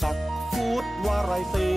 ศักดิ์ฟูดวาไรตี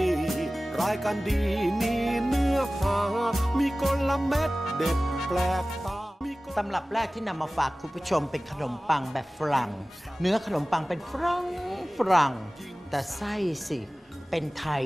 รายการดีมีเนื้อหา มีกลเม็ดเด็ดแปลกตาตำรับแรกที่นำมาฝากคุณผู้ชมเป็นขนมปังแบบฝรั่ง เนื้อขนมปังเป็นฝรั่งฝรั่ง แต่ไส้สิเป็นไทย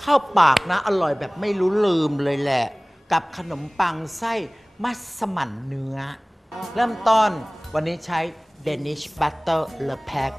เข้าปากนะอร่อยแบบไม่รู้ลืมเลยแหละ กับขนมปังไส้มัสมั่นเนื้อ เริ่มต้นวันนี้ใช้ Danish Butter Le Pack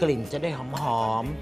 กลิ่นจะได้หอมๆ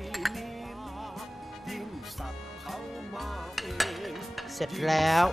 เสร็จแล้ว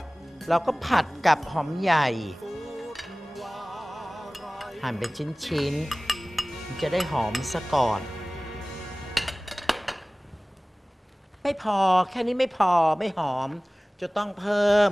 เราก็ผัดกับหอมใหญ่ หั่นเป็นชิ้นๆ จะได้หอมซะก่อน ไม่พอแค่นี้ไม่พอไม่หอม จะต้องเพิ่ม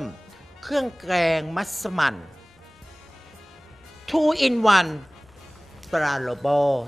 เครื่องแกงมัสมั่น two in one ปลาโลโบ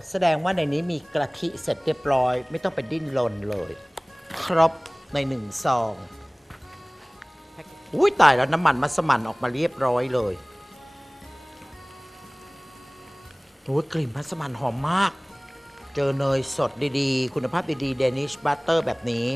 แสดงว่าในนี้มีกะทิเสร็จเรียบร้อย ไม่ต้องไปดิ้นรนเลย ครบในหนึ่งซองอุ้ยตายแล้วน้ำมันมัสมั่นออกมาเรียบร้อยเลยโอ้ยกลิ่นมัสมั่นหอมมาก เจอเนยสดดีๆ คุณภาพดีๆเดนิชบัตเตอร์แบบนี้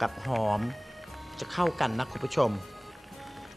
กับหอมจะเข้ากันนะคุณผู้ชม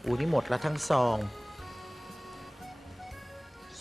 อู้นี่หมดแล้วทั้งซอง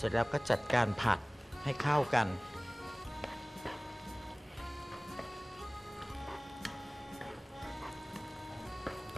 สร็จแล้วก็จัดการผัดให้เข้ากัน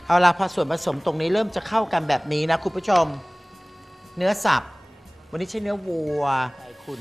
เอาละพอส่วนผสมตรงนี้เริ่มจะเข้ากันแบบนี้นะคุณผู้ชม เนื้อสับ วันนี้ใช้เนื้อวัวใส่คุณ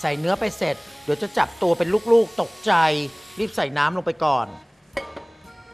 ใส่เนื้อไปเสร็จ เดี๋ยวจะจับตัวเป็นลูกๆ ตกใจ รีบใส่น้ำลงไปก่อน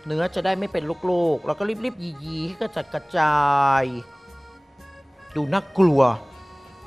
เนื้อจะได้ไม่เป็นลูกๆ แล้วก็รีบๆยีๆให้กระจัดกระจาย ดูน่ากลัว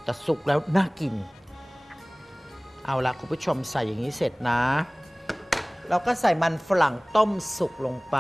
แต่สุกแล้วน่ากิน เอาละคุณผู้ชมใส่อย่างนี้เสร็จนะเราก็ใส่มันฝรั่งต้มสุกลงไป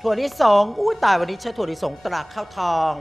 ถั่วลิสงอุ้ยตายวันนี้ใช้ถั่วลิสงตราข้าวทอง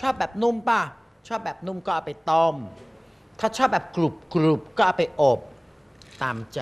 ชอบแบบนุ่มป่ะ ชอบแบบนุ่มก็เอาไปต้ม ถ้าชอบแบบกรุบกรุบก็เอาไปอบ ตามใจ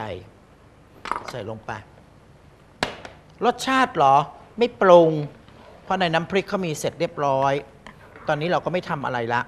ใส่ลงไป รสชาติเหรอ ไม่ปรุง เพราะในน้ำพริกเขามีเสร็จเรียบร้อย ตอนนี้เราก็ไม่ทำอะไรละ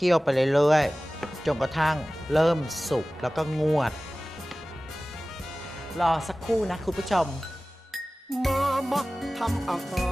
คี่ยวไปเรื่อยๆ จนกระทั่งเริ่มสุกแล้วก็งวด รอสักครู่นะคุณผู้ชม มามาทำอาหา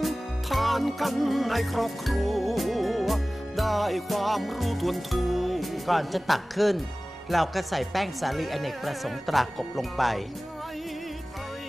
รทานกันในครอบครัว ได้ความรู้ทวนทูนก่อนจะตักขึ้น เราก็ใส่แป้งสาลีอเนกประสงค์ตรากบลงไป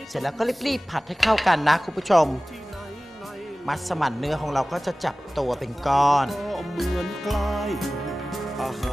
เสร็จแล้วก็รีบๆผัดให้เข้ากันนะคุณผู้ชม มัสมั่นเนื้อของเราก็จะจับตัวเป็นก้อนก็เหมือนใกล้อาห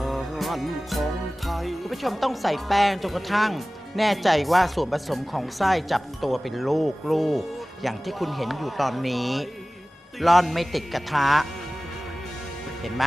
ารของไทยคุณผู้ชมต้องใส่แป้งจนกระทั่ง แน่ใจว่าส่วนผสมของไส้จับตัวเป็นลูกลูก อย่างที่คุณเห็นอยู่ตอนนี้ ร่อนไม่ติดกระทะ เห็นไหม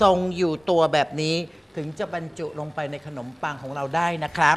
ทรงอยู่ตัวแบบนี้ถึงจะบรรจุลงไปในขนมปังของเราได้นะครับ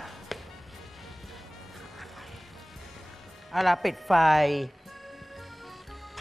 เอาละปิดไฟ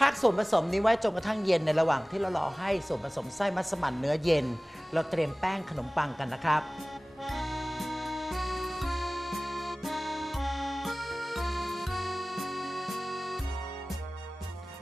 พักส่วนผสมนี้ไว้จนกระทั่งเย็นในระหว่างที่เรารอให้ส่วนผสมไส้มัสมั่นเนื้อเย็น เราเตรียมแป้งขนมปังกันนะครับ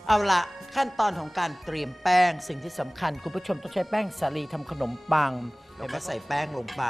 เอาละขั้นตอนของการเตรียมแป้งสิ่งที่สำคัญ คุณผู้ชมต้องใช้แป้งสาลีทำขนมปังแล้วก็ใส่แป้งลงไป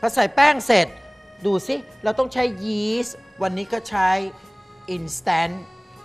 พอใส่แป้งเสร็จ ดูสิ เราต้องใช้ยีสต์วันนี้ก็ใช้ Instant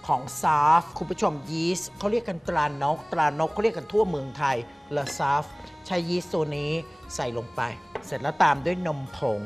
ของซาฟคุณผู้ชมยีสต์เขาเรียกกันตรานกตรานกเขาเรียกกันทั่วเมืองไทยLesaffre ใช้ยีสต์ตัวนี้ใส่ลงไป เสร็จแล้วตามด้วยนมผง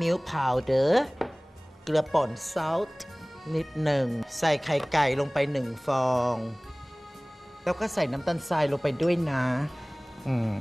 milk powder เกลือป่น salt นิดหนึ่ง ใส่ไข่ไก่ลงไปหนึ่งฟอง แล้วก็ใส่น้ำตาลทรายลงไปด้วยนะ อืม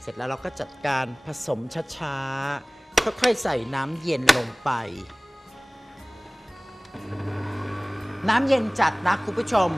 เสร็จแล้วเราก็จัดการผสมช้าๆ ค่อยๆ ใส่น้ำเย็นลงไป น้ำเย็นจัดนะคุณผู้ชม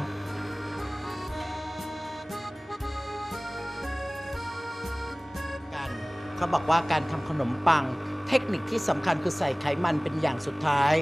กันเขาบอกว่าการทำขนมปัง เทคนิคที่สำคัญคือใส่ไขมันเป็นอย่างสุดท้าย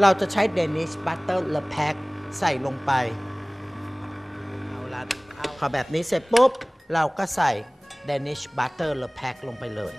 เราจะใช้ Danish butter Lurpak ใส่ลงไป เอาละเอาพอแบบนี้เสร็จปุ๊บ เราก็ใส่ Danish butter Lurpak ลงไปเลย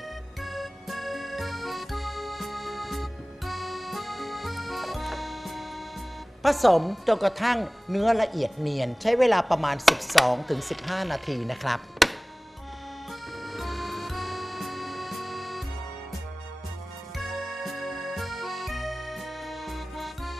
ผสมจนกระทั่งเนื้อละเอียดเนียน ใช้เวลาประมาณ 12-15 นาทีนะครับ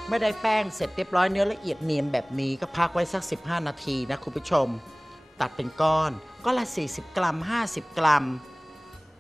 เมื่อได้แป้งเสร็จเรียบร้อยเนื้อละเอียดเนียนแบบนี้ก็พักไว้สัก 15 นาทีนะคุณผู้ชม ตัดเป็นก้อนก้อนละ 40 กรัม 50 กรัม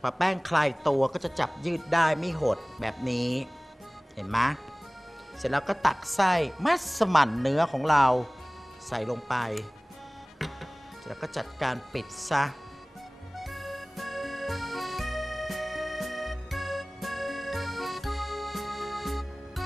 พอแป้งคลายตัวก็จะจับยืดได้ไม่หดแบบนี้ เห็นไหม เสร็จแล้วก็ตักไส้มัสมั่นเนื้อของเราใส่ลงไปเสร็จแล้วก็จัดการปิดซะ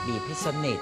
บีบให้สนิท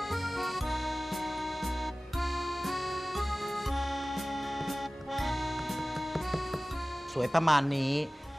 สวยประมาณนี้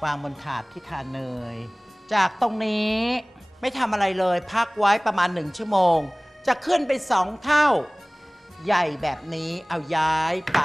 วางบนถาดที่ทานเนย จากตรงนี้ไม่ทำอะไรเลย พักไว้ประมาณหนึ่งชั่วโมง จะขึ้นไปสองเท่า ใหญ่แบบนี้เอาย้ายไป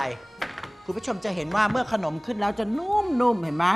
คุณผู้ชมจะเห็นว่าเมื่อขนมขึ้นแล้วจะนุ่มๆเห็นไหม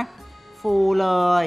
ฟูเลย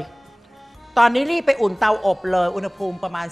ตอนนี้รีบไปอุ่นเตาอบเลย อุณหภูมิประมาณ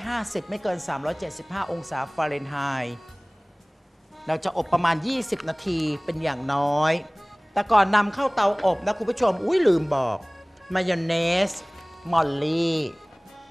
350 ไม่เกิน 375 องศาฟาเรนไฮต์เราจะอบประมาณ 20 นาทีเป็นอย่างน้อย แต่ก่อนนำเข้าเตาอบนะคุณผู้ชม อุ้ยลืมบอกมายองเนสมอลลี่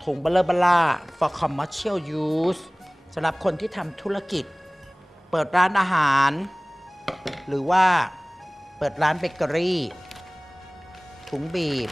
ถุงเบ้อเร่อเบ้อร่า for commercial use สำหรับคนที่ทำธุรกิจ เปิดร้านอาหาร หรือว่าเปิดร้านเบเกอรี่ ถุงบีบ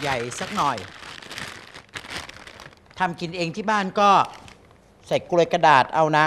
ใหญ่สักหน่อยทำกินเองที่บ้านก็ใส่กลวยกระดาษเอานะ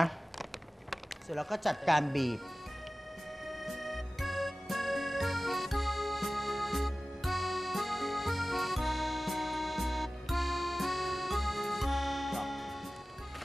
เสร็จแล้วก็จัดการบีบ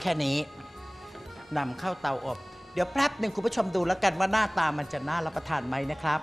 แค่นี้นำเข้าเตาอบ เดี๋ยวแป๊บหนึ่งคุณผู้ชมดูแล้วกันว่าหน้าตามันจะน่ารับประทานไหมนะครับ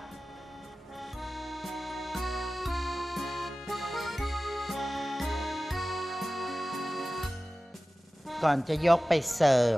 ก่อนจะยกไปเสิร์ฟ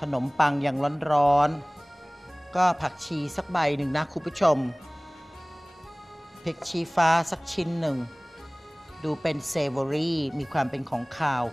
ขนมปังอย่างร้อนๆ ก็ผักชีสักใบหนึ่งนะคุณผู้ชมพริกชี้ฟ้าสักชิ้นหนึ่ง ดูเป็น savory มีความเป็นของคาว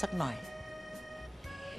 สักหน่อย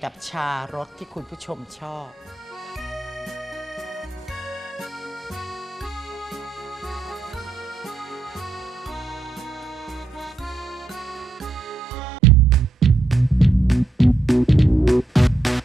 กับชารสที่คุณผู้ชมชอบ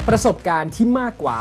ประสบการณ์ที่มากกว่า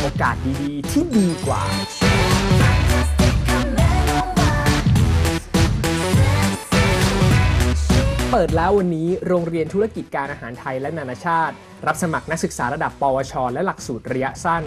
โอกาสดีๆ ที่ดีกว่า เปิดแล้ววันนี้โรงเรียนธุรกิจการอาหารไทยและนานาชาติ รับสมัครนักศึกษาระดับ ปวช และหลักสูตรระยะสั้น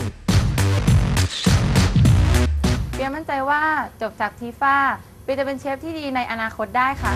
เปียมั่นใจว่าจบจากทีฟ้าเปียจะเป็นเชฟที่ดีในอนาคตได้ค่ะ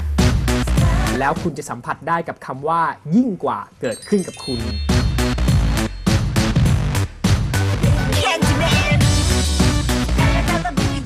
แล้วคุณจะสัมผัสได้กับคำว่า ยิ่งกว่าเกิดขึ้นกับคุณ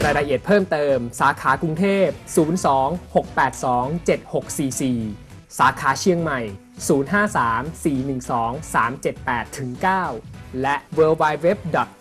รายละเอียดเพิ่มเติม สาขากรุงเทพ 02-682-7644 สาขาเชียงใหม่ 053-412-378-9 และ w w w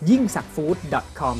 y i n g s a k f o o d c o m